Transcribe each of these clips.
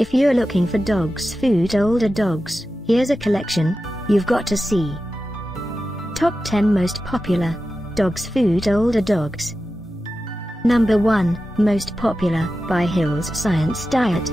If you're looking for dogs food older dogs, here's a collection you've got to see. Top 10 Most Popular Dogs Food Older Dogs Number 1, Most Popular, by Hill's Science Diet.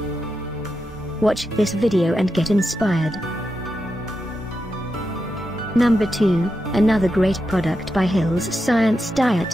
Watch this video and get inspired. Number 2, another great product by Hill's Science Diet.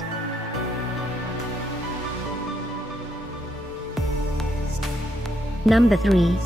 Number 3.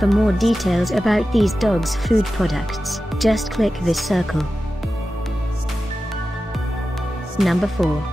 For more details about these dogs' food products, just click this circle. Number 4.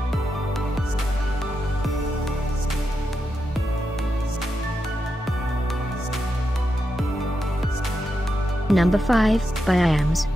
Number 5, by IAMS.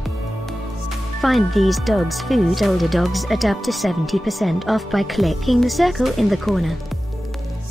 Find these dogs food older dogs at up to 70% off by clicking the circle in the corner.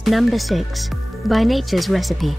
Number 6, by Nature's Recipe.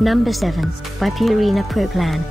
Number 7, by Purina Pro Plan.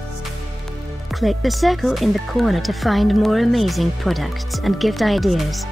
Click the circle in the corner to find more amazing products and gift ideas.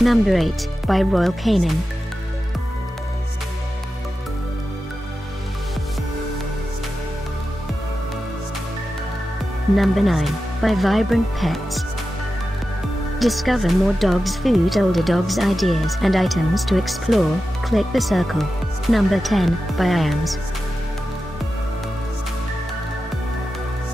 Number 8, by Royal Canin. Number 9, by Vibrant Pets. Discover more dogs food older dogs ideas and items to explore, click the circle. Number 10, by IAMS.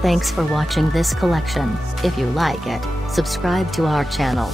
Thanks for watching this collection. If you like it, subscribe to our channel.